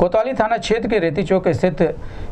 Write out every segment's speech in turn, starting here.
कोतवाली थाना क्षेत्र के रेती चौक स्थित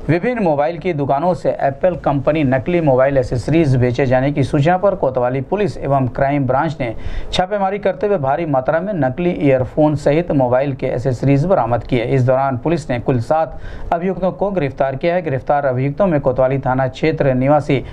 विभिन्न मोबाइल की दुकानों से एप्पल कंपनी नकली मोबाइल एसेसरीज बेचे जाने की सूचना पर कोतवाली पुलिस एवं क्राइम ब्रांच ने छापेमारी करते हुए भारी मात्रा में नकली ईयरफोन सहित मोबाइल के एसेसरीज बरामद किए। इस दौरान पुलिस ने कुल सात अभियुक्तों को गिरफ़्तार किया है। गिरफ़्तार अभियुक्तों में कोतवाली थाना क्षेत्र निवासी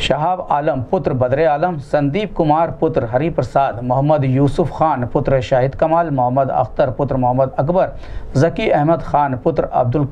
शहाब आलम पुत्र बदरे आलम, संदीप कुमार पुत्र हरि प्रसाद मोहम्मद यूसुफ खान पुत्र शाहिद कमाल, मोहम्मद अख्तर पुत्र मोहम्मद अकबर, जकी अहमद खान पुत्र अब्दुल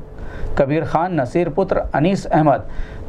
कबीर खान, नसीर पुत्र अनीस अहमद,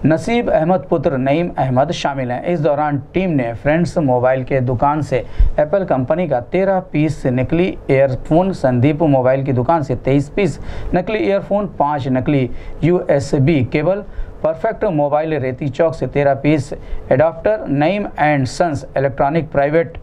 नसीब अहमद पुत्र नईम अहमद शामिल हैं। इस दौरान टीम ने फ्रेंड्स मोबाइल के दुकान से एप्पल कंपनी का तेरह पीस नकली एयरफोन, संदीप मोबाइल की दुकान से तेईस पीस नकली एयरफोन, पाँच नकली यूएसबी केबल परफेक्ट मोबाइल रेती चौक से तेरह piece, adapter Naeem and sons electronic private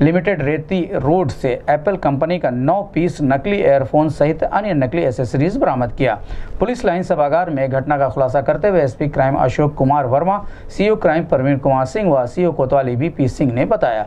limited Reti road से एप्पल कंपनी का 9 पीस नकली एयरफोन सहित अन्य नकली एसेसरीज बरामद किया। पुलिस लाइन सभागार में घटना का खुलासा करते हुए SP crime Ashok Kumar Verma CO crime Praveen Kumar Singh व सीओ कोतवाली बी पी सिंह ने बताया।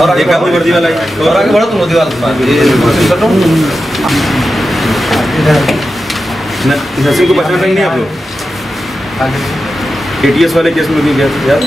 और आगे काबू वर्दी वाला है। और आगे बढ़ो तुम कर न- नसीम को पहचान रहे नहीं आप लोग एटीएस वाले केस में भी गया था यार।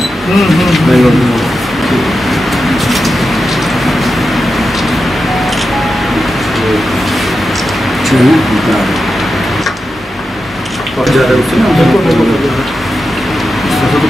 बहुत ज़्यादा उससे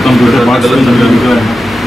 कंप्यूटर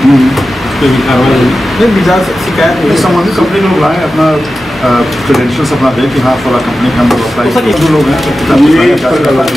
नहीं शिकायत संबंधित कंपनी लोग लाए अपना क्रेडेंशियल्स अपना दे कि हाँ फला कंपनी के अंदर अप्लाई जो लोग हैं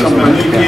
कंपनी की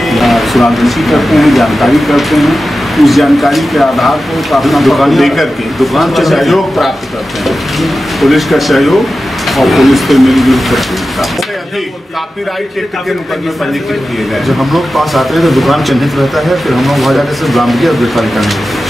सुरागंशी करते हैं जानकारी करते हैं उस जानकारी के आधार पर अपना दुकान लेकर के दुकान से सहयोग प्राप्त करते हैं। पुलिस का सहयोग और पुलिस से मिलजुल करके कॉपीराइट एक्ट के मुकदमे पंजीकृत किए गए जब हम लोग पास आते हैं तो दुकान चिन्हित रहता है फिर हम लोग वहाँ जाकर से बरामदगी और गिरफ्तारी करने लगते हैं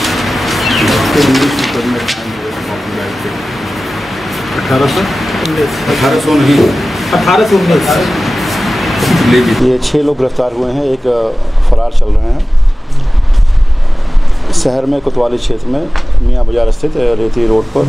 ये छः लोग गिरफ़्तार हुए हैं, एक फरार चल रहे हैं। शहर में, कोतवाली क्षेत्र में, मियाँ बाज़ार स्थित रेती रोड पर।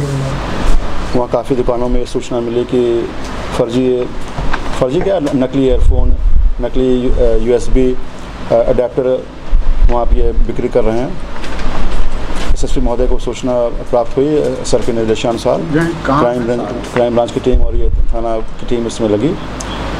वहाँ काफ़ी दुकानों में सूचना मिली कि फर्जी फर्जी क्या, नकली एयरफोन, नकली यूएसबी अडेप्टर वहाँ पर ये बिक्री कर रहे हैं। एसएसपी महोदय को सूचना प्राप्त हुई सर के निर्देशानुसार। क्राइम ब्रांच क्राइम ब्रांच की टीम और ये थाना की टीम इसमें लगी।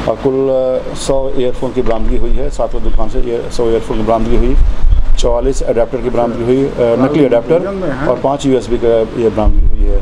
और कुल सौ ईयरफोन की बरामदगी हुई है सातों दुकान से सौ ईयरफोन की बरामदगी हुई। चौवालीस अडेप्टर की बरामदगी हुई नकली अडेप्टर और पाँच यूएसबी का ये बरामदगी हुई है।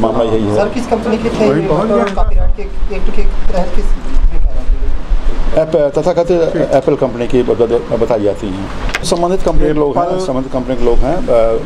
मामला यही है। सर किस कंपनी के थे? तथाकथित एप्पल कंपनी की बताई जाती हैं। संबंधित कंपनी के लोग हैं? संबंधित कंपनी के लोग हैं अ,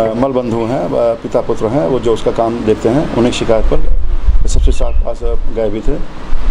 अ, मल बंधु हैं पिता पुत्र हैं वो जो उसका काम देखते हैं उन्हीं शिकायत पर सबसे साथ पास गए भी थे।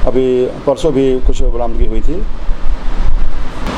अभी परसों भी कुछ बरामदगी हुई थी।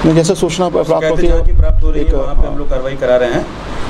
नहीं जैसे सूचना प्राप्त होती जहाँ की प्राप्त हो रही है वहाँ पे हाँ। हम लोग कार्रवाई करा रहे हैं।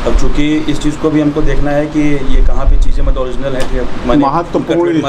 अब चूँकि इस चीज़ को भी हमको देखना है कि ये कहाँ पे चीज़ें मतलब ओरिजिनल है महत्वपूर्ण-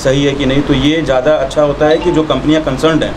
सही है कि नहीं? तो ये ज़्यादा अच्छा होता है कि जो कंपनियाँ कंसर्न हैं,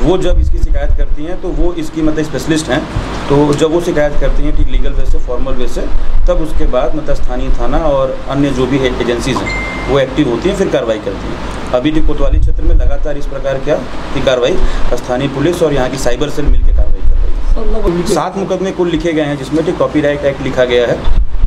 वो जब इसकी शिकायत करती हैं तो वो इसकी मतलब स्पेशलिस्ट हैं। तो जब वो शिकायत करती हैं, ठीक लीगल वे से फॉर्मल वे से, तब उसके बाद मतलब स्थानीय थाना और अन्य जो भी एजेंसीज हैं, वो एक्टिव होती हैं, फिर कार्रवाई करती हैं। अभी ठीक कोतवाली क्षेत्र में लगातार इस प्रकार क्या की कार्रवाई स्थानीय पुलिस और यहाँ की साइबर सेल मिलकर कार्रवाई कर रही है। सात मुकदमे कुल लिखे गए हैं, जिसमें ठीक कॉपीराइट एक्ट लिखा गया है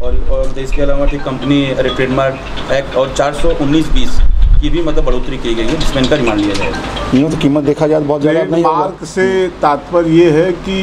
और और इसके अलावा ठीक कंपनी ट्रेडमार्क एक्ट और चार सौ उन्नीस बीस की भी मतलब बढ़ोतरी की गई है जिसमें इनका रिमांड लिया जाएगा। यूँ तो कीमत देखा जाए तो बहुत ज़्यादा नहीं ट्रेडमार्क से तात्पर्य ये है कि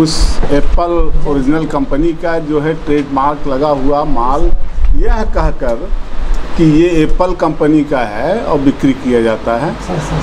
उस एप्पल ओरिजिनल कंपनी का जो है ट्रेडमार्क लगा हुआ माल यह कहकर कि ये एप्पल कंपनी का है और बिक्री किया जाता है।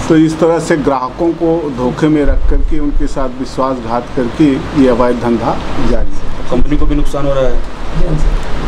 तो इस तरह से ग्राहकों को धोखे में रख करके उनके साथ विश्वासघात करके ये अवैध धंधा जारी है। कंपनी को भी नुकसान हो रहा है।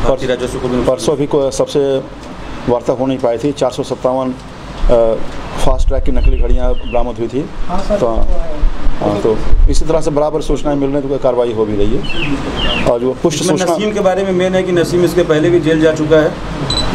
भारतीय राजस्व को भी परसों भी को सबसे वार्ता हो नहीं पाई थी। चार सौ सत्तावन फास्ट ट्रैक की नकली घड़ियाँ बरामद हुई थी। तो हाँ। तो इसी तरह से बराबर सूचनाएँ मिल रही हैं तो कार्रवाई हो भी रही है। और जो पुष्ट सूचना नसीम के बारे में मेन है कि नसीम इसके पहले भी जेल जा चुका है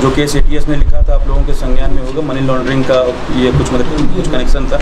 जो केस एटीएस ने लिखा था। आप लोगों के संज्ञान में होगा मनी लॉन्ड्रिंग का ये कुछ मतलब कुछ कनेक्शन था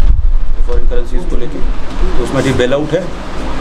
फॉरेन करेंसीज को लेके। तो उसमें अभी बेल आउट है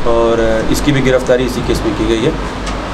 और इसकी भी गिरफ्तारी इसी केस में की गई है।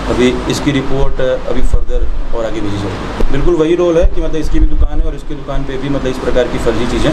अभी इसकी रिपोर्ट अभी फर्दर और आगे भेजी जाएगी बिल्कुल वही रोल है कि मतलब इसकी भी दुकान है और इसकी दुकान पे भी मतलब इस प्रकार की फर्जी चीज़ें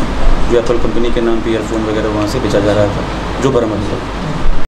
जो एप्पल कंपनी के नाम पे ईयरफोन वगैरह वहाँ से बेचा जा रहा था, जो बरामद हुआ।